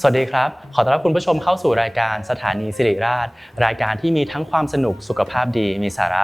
สวัสดีครับ ขอต้อนรับคุณผู้ชมเข้าสู่รายการสถานีสิริราช รายการที่มีทั้งความสนุกสุขภาพดีมีสาระ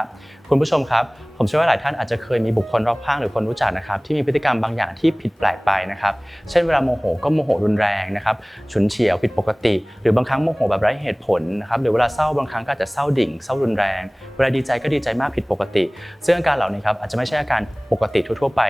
คุณผู้ชมครับ ผมเชื่อว่าหลายท่านอาจจะเคยมีบุคคลรอบข้างหรือคนรู้จักนะครับที่มีพฤติกรรมบางอย่างที่ผิดแปลกไปนะครับเช่นเวลาโมโหก็โมโหรุนแรงนะครับฉุนเฉียวผิดปกติ หรือบางครั้งโมโหแบบไร้เหตุผลนะครับหรือเวลาเศร้าบางครั้งก็อาจจะเศร้าดิ่งเศร้ารุนแรง เวลาดีใจก็ดีใจมากผิดปกติ ซึ่งอาการเหล่านี้ครับอาจจะไม่ใช่อาการปกติทั่วๆไป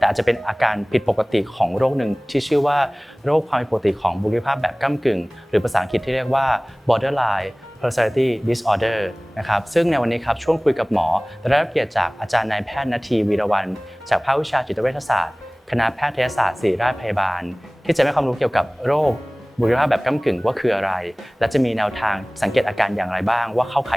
แต่อาจจะเป็นอาการผิดปกติของโรคหนึ่งที่ชื่อว่าโรคความผิดปกติของบุคลิกภาพแบบก้ากึ่ง หรือภาษาอังกฤษที่เรียกว่า borderline personality disorder นะครับซึ่งในวันนี้ครับช่วงคุยกับหมอได้รับเกียรติจากอาจารย์นายแพทย์นาทีวีรวัน จากภาควิชาจิตเวชศาสตร์ คณะแพทยศาสตร์ศิริราชพยาบาล ที่จะให้ความรู้เกี่ยวกับโรคบุคลิกภาพแบบก้ากึ่งว่าคืออะไร และจะมีแนวทางสังเกตอาการอย่างไรบ้าง ว่าเข้าข่า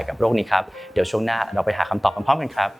ยกับโรคนี้ครับ เดี๋ยวช่วงหน้าเราไปหาคำตอบพร้อมๆกันครับ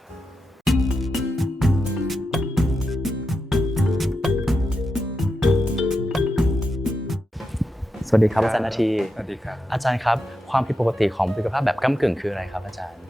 สวัสดีครับอาจารย์นาที สวัสดีครับ อาจารย์ครับ ความผิดปกติของบุคลิกภาพแบบก้ากึ่งคืออะไรครับอาจารย์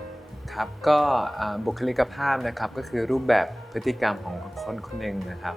ครับ ก็อ่าบุคลิกภาพนะครับก็คือรูปแบบพฤติกรรมของคนคนหนึ่งนะครับ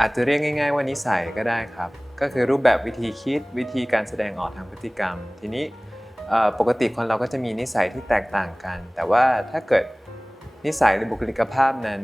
อาจจะเรียกง่าย ๆ ว่านิสัยก็ได้ครับ ก็คือรูปแบบวิธีคิดวิธีการแสดงออกทางพฤติกรรม ทีนี้เอ่อปกติคนเราก็จะมีนิสัยที่แตกต่างกัน แต่ว่าถ้าเกิดนิสัยหรือบุคลิกภาพนั้น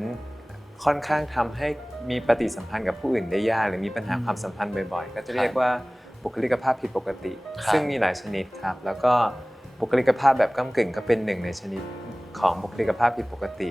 ค่อนข้างทำให้มีปฏิสัมพันธ์กับผู้อื่นได้ยาก หรือมีปัญหาอืมความสัมพันธ์บ่อยๆ ก็จะเรียกว่า บุคลิกภาพผิดปกติ ครับ ซึ่งมีหลายชนิดครับ แล้วก็บุคลิกภาพแบบก้ากึ่งก็เป็นหนึ่งในชนิดของบุคลิกภาพผิดปกติ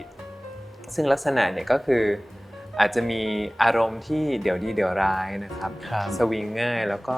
ซึ่งลักษณะเนี่ยก็คืออาจจะมีอารมณ์ที่เดี๋ยวดีเดี๋ยวร้ายนะครับ ครับ สวิงง่ายแล้วก็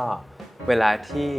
เวลาที่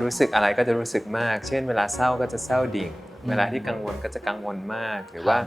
รู้สึกอะไรก็จะรู้สึกมาก เช่น เวลาเศร้าก็จะเศร้าดิ่ง อืม เวลาที่กังวลก็จะกังวลมาก หรือว่า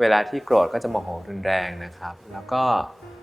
เวลาที่โกรธก็จะโมโหรุนแรงนะครับ แล้วก็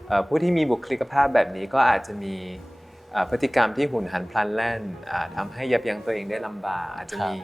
เอ่อผู้ที่มีบุคลิกภาพแบบนี้ก็อาจจะมีเอ่อ พฤติกรรมที่หุนหันพลันแล่นอ่าทำให้ยับยั้งตัวเองได้ลำบากอาจจะมี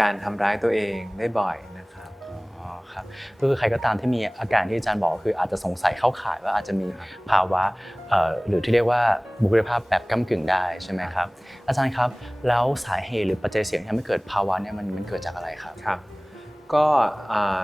การทำร้ายตัวเองได้บ่อยนะครับอ๋อครับก็คือใครก็ตามที่มีอาการที่อาจารย์บอกก็คืออาจจะสงสัยเข้าข่ายว่าอาจจะมีครับภาวะเอ่อหรือที่เรียกว่าบุคลิกภาพแบบก้ากึ่งได้ใช่ไหมครับ อาจารย์ครับแล้วสาเหตุหรือปัจจัยเสี่ยงที่ทำให้เกิดภาวะเนี่ยมันมันเกิดจากอะไรครับครับ ก็อ่า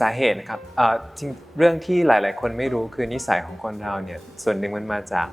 สาเหตุนะครับอ่าจริงเรื่องที่หลาย ๆ คนไม่รู้คือนิสัยของคนเราเนี่ยส่วนหนึ่งมันมาจาก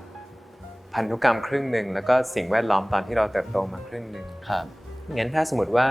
พันธุกรรมครึ่งหนึ่งแล้วก็สิ่งแวดล้อมตอนที่เราเติบโตมาครึ่งหนึ่งครับงั้นถ้าสมมติว่า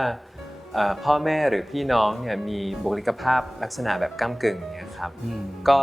เอ่อพ่อแม่หรือพี่น้องเนี่ยมีบุคลิกภาพลักษณะแบบก้ากึ่งเนี่ยครับอืมก็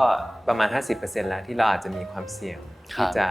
ประมาณ 50%แล้วที่เราอาจจะมีความเสี่ยงครับที่จะ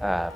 เอ่อ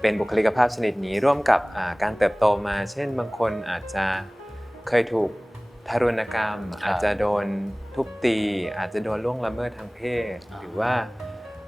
เป็นบุคลิกภาพชนิดนี้ร่วมกับอ่าการเติบโตมา เช่นบางคนอาจจะเคยถูกทารุณกรรม อาจจะโดนทุบตี อาจจะโดนล่วงละเมิดทางเพศ หรือว่า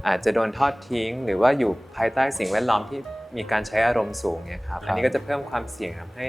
อาจจะโดนทอดทิ้ง หรือว่าอยู่ภายใต้สิ่งแวดล้อมที่มีการใช้อารมณ์สูงเนี่ยครับอันนี้ก็จะเพิ่มความเสี่ยงทำให้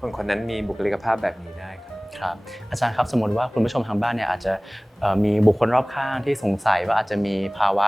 คนคนนั้นมีบุคลิกภาพแบบนี้ได้ครับครับอาจารย์ครับสมมติว่าคุณผู้ชมทางบ้านเนี่ยอาจจะเอ่อมีบุคคลรอบข้างที่สงสัยว่าอาจจะมีภาวะ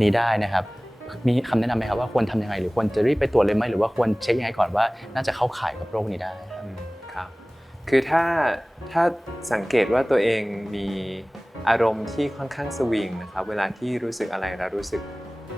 นี้ได้นะครับมีคำแนะนำไหมครับว่าควรทำยังไง หรือควรจะรีบไปตรวจเลยไหมหรือว่าควรเช็คยังไงก่อนว่า น่าจะเข้าข่ายกับโรคนี้ได้ครับอืมครับคือถ้าถ้าสังเกตว่าตัวเองมี อารมณ์ที่ค่อนข้างสวิงนะครับเวลาที่รู้สึกอะไรแล้วรู้สึก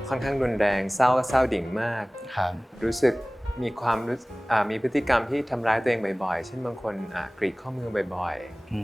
ค่อนข้างรุนแรงเศร้าก็เศร้าดิ่งมาก ครับรู้สึกมีความรู้อ่ามีพฤติกรรมที่ทำร้ายตัวเองบ่อยๆ เช่นบางคนอ่ากรีดข้อมือบ่อย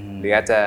มๆหรืออาจจะ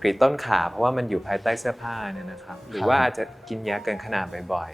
กรีดต้นขาเพราะว่ามันอยู่ภายใต้เสื้อผ้าเนี่ยนะครับ หรือว่าอาจจะกินยาเกินขนาดบ่อย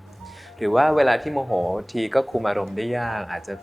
ๆ หรือว่าเวลาที่โมโหทีก็คุมอารมณ์ได้ยาก อาจจะ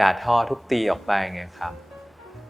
ด่าทอทุบตีออกไปไงครับ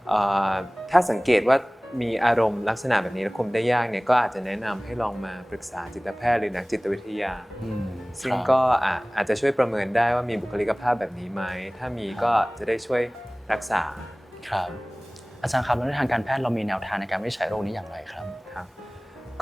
เอ่อถ้าสังเกตว่า มีอารมณ์ลักษณะแบบนี้และคุมได้ยากเนี่ยก็อาจจะแนะนำให้ลองมาปรึกษาจิตแพทย์หรือนักจิตวิทยา อืมซึ่งครับก็อะอาจจะช่วยประเมินได้ว่ามีบุคลิกภาพแบบนี้ไหม ถ้ามีก็จะได้ช่วยรักษา ครับ อาจารย์ครับแล้วในทางการแพทย์เรามีแนวทางในการวินิจฉัยโรคนี้อย่างไรครับ ครับ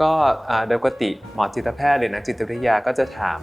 ก็อ่าโดยปกติหมอจิตแพทย์หรือนักจิตวิทยาก็จะถาม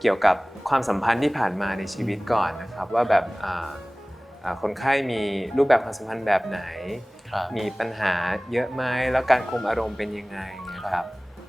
เกี่ยวกับความสัมพันธ์ที่ผ่านมาในชีวิตก่อนนะครับ ว่าแบบอ่าอ่าคนไข้มีรูปแบบความสัมพันธ์แบบไหน ครับ มีปัญหาเยอะไหมแล้วการคุมอารมณ์เป็นยังไงนะคครัรับบ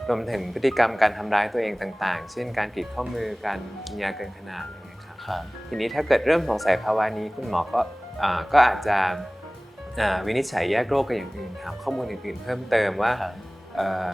รวมถึงพฤติกรรมการทำร้ายตัวเองต่างๆ เช่นการกรีดข้อมือการกินยาเกินขนาดอะไรอย่างเงี้ยครับครับ ทีนี้ถ้าเกิดเริ่มสงสัยภาวะนี้คุณหมอก็อ่าก็อาจจะอ่าวินิจฉัยแยกโรคกับอย่างอื่นถามข้อมูลอื่นๆ เพิ่มเติมว่าครับเอ่อ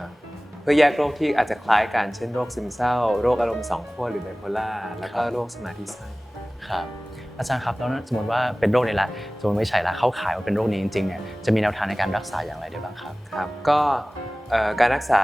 เพื่อแยกโรคที่อาจจะคล้ายกันเช่นโรคซึมเศร้า โรคอารมณ์สองขั้วหรือไบโพล่าแล้วก็โรคสมาธิสั้น ครับ อาจารย์ครับแล้วสมมติว่าเป็นโรคนี้ละสมมติไม่ใช่ละเข้าข่ายว่าเป็นโรคนี้จริงๆเนี่ยจะมีแนวทางในการรักษาอย่างไรได้บ้างครับครับก็เอ่อการรักษา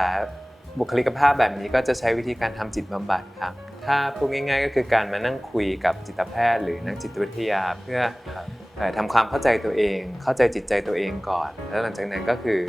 บุคลิกภาพแบบนี้ก็จะใช้วิธีการทำจิตบำบัดครับถ้าพูดง่าย ๆ ก็คือการมานั่งคุยกับจิตแพทย์ หรือนักจิตวิทยาเพื่อครับเอ่อทำความเข้าใจตัวเอง เข้าใจจิตใจตัวเองก่อน แล้วหลังจากนั้นก็คือ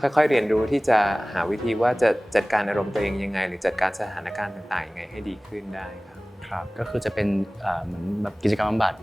ค่อยๆเรียนรู้ที่จะหาวิธีว่าจะจัดการอารมณ์ตัวเองยังไง หรือจัดการสถานการณ์ต่างๆยังไงให้ดีขึ้นได้ครับ ครับก็คือจะเป็นเอ่อเหมือนแบบกิจกรรมบำบัด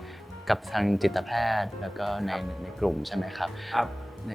กับทางจิตแพทย์ แล้วก็ในในกลุ่มใช่ไหมครับ ครับ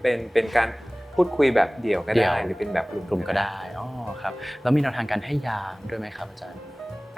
เป็นเป็นการพูดคุยแบบเดี่ยวก็เดี่ได้ยว หรือเป็นแบบกลุ่มกลุ่มก็ได้อ๋อครับแล้วมีแนวทางการให้ยาด้วยไหมครับอาจารย์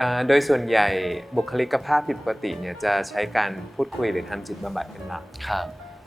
อ่าโดยส่วนใหญ่บุคลิกภาพผิดปกติเนี่ยจะใช้การพูดคุยหรือทำจิตบำบัดเป็นหลักครับ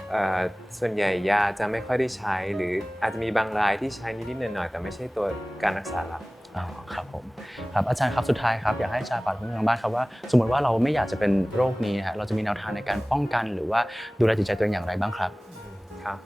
เอ่อส่วนใหญ่ยาจะไม่ค่อยได้ใช้ หรืออาจจะมีบางรายที่ใช้นิดๆหน่อยๆแต่ไม่ใช่ตัวการรักษาหลัก อ๋อครับผมครับอาจารย์ครับสุดท้ายครับอยากให้อาจารย์ฝากถึงทางบ้านครับว่าสมมติว่าเราไม่อยากจะเป็นโรคนี้นะฮะเราจะมีแนวทางในการป้องกันหรือว่าดูแลจิตใจตัวเองอย่างไรบ้างครับครับ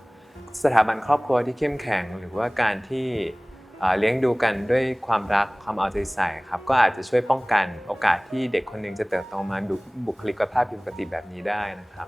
สถาบันครอบครัวที่เข้มแข็ง หรือว่าการที่เลี้ยงดูกันด้วยความรักความเอาใจใส่ครับก็อาจจะช่วยป้องกันโอกาสที่เด็กคนหนึ่งจะเติบโตมาดูบุคลิกภาพผิดปกติแบบนี้ได้นะครับ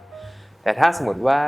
แต่ถ้าสมมติว่า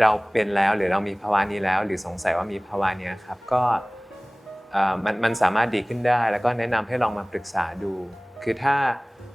เราเป็นแล้วหรือเรามีภาวะนี้แล้ว หรือสงสัยว่ามีภาวะนี้ครับก็ มันมันสามารถดีขึ้นได้ แล้วก็แนะนำให้ลองมาปรึกษาดู คือถ้า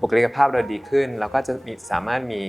บุคลิกภาพเราดีขึ้น เราก็จะมีสามารถมี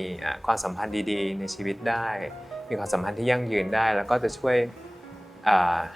ความสัมพันธ์ดีๆ ในชีวิตได้ มีความสัมพันธ์ที่ยั่งยืนได้ แล้วก็จะช่วย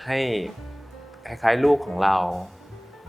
ให้คล้ายๆลูกของเรา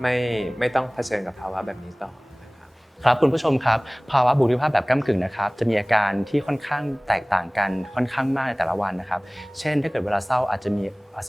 ไม่ไม่ต้องเผชิญกับภาวะแบบนี้ต่อครับครับคุณผู้ชมครับภาวะบุคลิกภาพแบบก้ากึ่งนะครับจะมีอาการที่ค่อนข้างแตกต่างกันค่อนข้างมากในแต่ละวันนะครับ เช่น ถ้าเกิดเวลาเศร้าอาจจะมี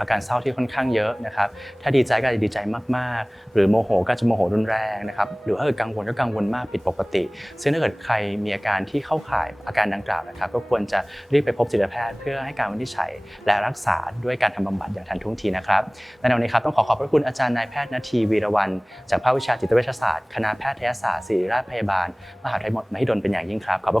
อาการเศร้าที่ค่อนข้างเยอะนะครับถ้าดีใจก็อาจจะดีใจมากๆ หรือโมโหก็จะโมโหรุนแรงนะครับหรือถ้าเกิดกังวลก็กังวลมากผิดปกติ ซึ่งถ้าเกิดใครมีอาการที่เข้าข่ายอาการดังกล่าวนะครับ ก็ควรจะรีบไปพบจิตแพทย์ เพื่อให้การวินิจฉัยและรักษาด้วยการทำบำบัดอย่างทันท่วงทีนะครับและในวันนี้ครับต้องขอขอบพระคุณอาจารย์นายแพทย์นาทีวีรวันจากภาควิชาจิตเวชศาสตร์คณะแพทยศาสตร์ศิริราชพยาบาลมหาวิทยาลัยมหิดลเป็นอย่างยิ่งครับขอบพร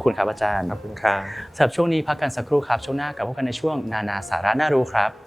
ะคุณครับอาจารย์ขอบคุณครับสำหรับช่วงนี้พักกันสักครู่ครับช่วงหน้ากลับพบกันในช่วงนานาสาระน่ารู้ครับ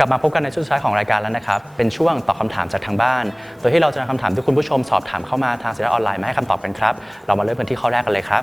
กลับมาพบกันในช่วงสุดท้ายของรายการแล้วนะครับ เป็นช่วงตอบคำถามจากทางบ้าน โดยที่เราจะนำคำถามที่คุณผู้ชมสอบถามเข้ามาทางสื่อออนไลน์มาให้คำตอบกันครับ เรามาเริ่มกันที่ข้อแรกกันเลยครับ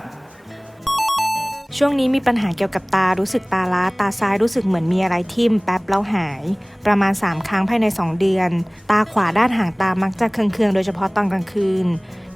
ช่วงนี้มีปัญหาเกี่ยวกับตา รู้สึกตาล้า ตาซ้ายรู้สึกเหมือนมีอะไรทิ่ม แป๊บแล้วหาย ประมาณ 3 ครั้งภายใน 2 เดือน ตาขวาด้านหางตามักจะเคืองๆ โดยเฉพาะตอนกลางคืน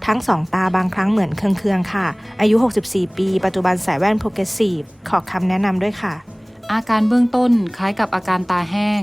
ทั้งสองตาบางครั้งเหมือนเคืองๆ ค่ะ อายุ 64 ปี ปัจจุบันใส่แว่นโปรเกรสซีฟ ขอคำแนะนำด้วยค่ะ อาการเบื้องต้นคล้ายกับอาการตาแห้ง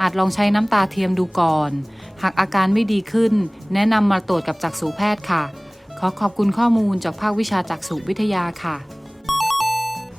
อาจลองใช้น้ำตาเทียมดูก่อน หากอาการไม่ดีขึ้น แนะนำมาตรวจกับจักษุแพทย์ค่ะ ขอขอบคุณข้อมูลจากภาควิชาจักษุวิทยาค่ะ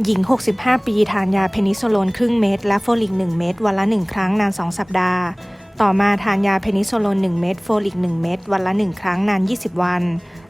หญิง 65 ปีทานยาเพนิซิลลินครึ่งเม็ดและโฟลิก 1 เม็ดวันละ 1 ครั้งนาน 2 สัปดาห์ ต่อมาทานยาเพนิซิลลิน1 เม็ดโฟลิก 1 เม็ดวันละ 1 ครั้งนาน 20 วัน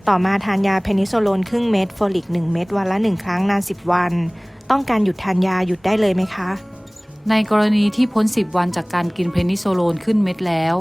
ต่อมาทานยาเพนิซิลลินครึ่งเม็ดโฟลิก 1 เม็ดวันละ 1 ครั้งนาน 10 วัน ต้องการหยุดทานยาหยุดได้เลยไหมคะ ในกรณีที่พ้น 10 วันจากการกินเพนิโซโลนขึ้นเม็ดแล้ว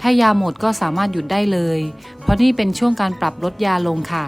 ถ้ายาหมดก็สามารถหยุดได้เลย เพราะนี่เป็นช่วงการปรับลดยาลงค่ะ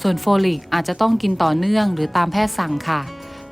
ส่วนโฟลิกอาจจะต้องกินต่อเนื่องหรือตามแพทย์สั่งค่ะ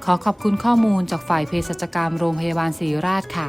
ขอขอบคุณข้อมูลจากฝ่ายเภสัชกรรมโรงพยาบาลศรีราชค่ะ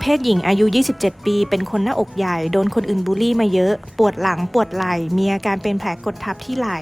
เพศหญิงอายุ 27 ปี เป็นคนหน้าอกใหญ่ โดนคนอื่นบูลลี่มาเยอะ ปวดหลัง ปวดไหล่ มีอาการเป็นแผลกดทับที่ไหล่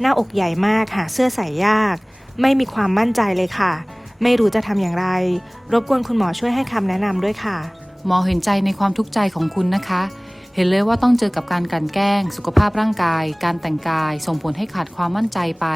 หน้าอกใหญ่มาก หาเสื้อใส่ยาก ไม่มีความมั่นใจเลยค่ะ ไม่รู้จะทำอย่างไร รบกวนคุณหมอช่วยให้คำแนะนำด้วยค่ะ หมอเห็นใจในความทุกข์ใจของคุณนะคะ เห็นเลยว่าต้องเจอกับการกลันแกล้ง สุขภาพร่างกาย การแต่งกาย ส่งผลให้ขาดความมั่นใจไป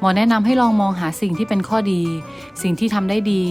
หมอแนะนำให้ลองมองหาสิ่งที่เป็นข้อดี สิ่งที่ทำได้ดี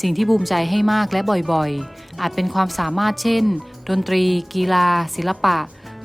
สิ่งที่ภูมิใจให้มากและบ่อยๆ อาจเป็นความสามารถเช่น ดนตรี กีฬา ศิลปะ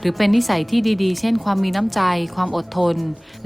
หรือเป็นนิสัยที่ดีๆ เช่น ความมีน้ำใจ ความอดทน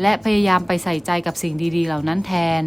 และพยายามไปใส่ใจกับสิ่งดีๆ เหล่านั้นแทน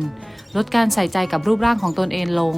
ลดการใส่ใจกับรูปร่างของตนเองลง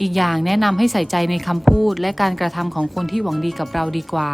อีกอย่างแนะนำให้ใส่ใจในคำพูด และการกระทำของคนที่หวังดีกับเราดีกว่า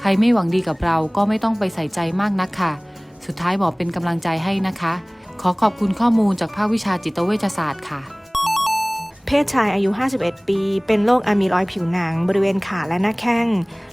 ใครไม่หวังดีกับเราก็ไม่ต้องไปใส่ใจมากนักค่ะ สุดท้ายหมอเป็นกำลังใจให้นะคะ ขอขอบคุณข้อมูลจากภาควิชาจิตเวชศาสตร์ค่ะ เพศชายอายุ 51 ปี เป็นโรคอะมีรอยผิวหนัง บริเวณขาและหน้าแข้ง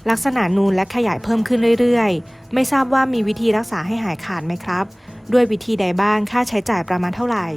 ลักษณะนูนและขยายเพิ่มขึ้นเรื่อยๆ ไม่ทราบว่ามีวิธีรักษาให้หายขาดไหมครับ ด้วยวิธีใดบ้าง ค่าใช้จ่ายประมาณเท่าไหร่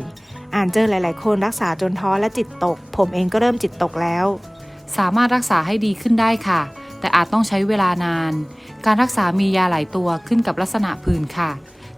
อ่านเจอหลายๆ คนรักษาจนท้อและจิตตก ผมเองก็เริ่มจิตตกแล้ว สามารถรักษาให้ดีขึ้นได้ค่ะ แต่อาจต้องใช้เวลานาน การรักษามียาหลายตัวขึ้นกับลักษณะผื่นค่ะ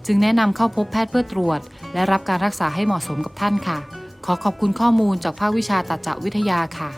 จึงแนะนำเข้าพบแพทย์เพื่อตรวจ และรับการรักษาให้เหมาะสมกับท่านค่ะ ขอขอบคุณข้อมูลจากภาควิชาตัดจวิทยาค่ะ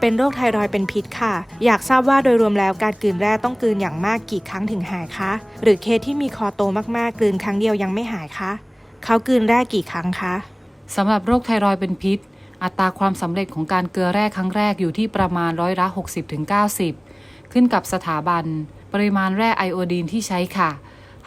เป็นโรคไทรอยด์เป็นพิษค่ะ อยากทราบว่าโดยรวมแล้วการกลืนแร่ต้องกลืนอย่างมากกี่ครั้งถึงหายคะ หรือเคสที่มีคอโตมากๆ กลืนครั้งเดียวยังไม่หายคะ เขากลืนแร่กี่ครั้งคะสำหรับโรคไทรอยด์เป็นพิษ อัตราความสำเร็จของการเกลือแร่ครั้งแรกอยู่ที่ประมาณร้อยละ60-90 ขึ้นกับสถาบัน ปริมาณแร่ไอโอดีนที่ใช้ค่ะ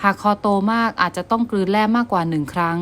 หากคอโตมากอาจจะต้องกลืนแร่มากกว่า 1 ครั้ง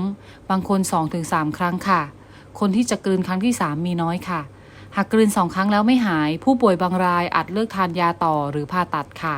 บางคน 2-3 ครั้งค่ะ คนที่จะกลืนครั้งที่ 3 มีน้อยค่ะ หากกลืน2ครั้งแล้วไม่หาย ผู้ป่วยบางรายอาจเลิกทานยาต่อหรือผ่าตัดค่ะ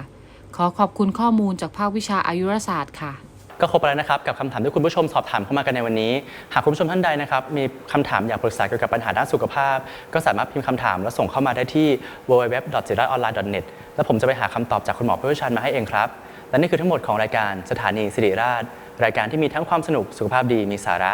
ขอขอบคุณข้อมูลจากภาควิชาอายุรศาสตร์ค่ะก็ครบแล้วนะครับกับคำถามที่คุณผู้ชมสอบถามเข้ามากันในวันนี้ หากคุณผู้ชมท่านใดนะครับมีคำถามอยากปรึกษาเกี่ยวกับปัญหาด้านสุขภาพ ก็สามารถพิมพ์คำถามและส่งเข้ามาได้ที่ www. จิรัตออนไลน์ net และผมจะไปหาคำตอบจากคุณหมอผู้เชี่ยวชาญมาให้เองครับ และนี่คือทั้งหมดของรายการสถานีสิริราช รายการที่มีทั้งความสนุกสุขภาพดีมีสาระ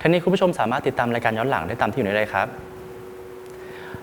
ทั้งนี้คุณผู้ชมสามารถติดตามรายการย้อนหลังได้ตามที่อยู่ในเลยครับ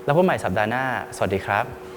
แล้วพบใหม่สัปดาห์หน้า สวัสดีครับ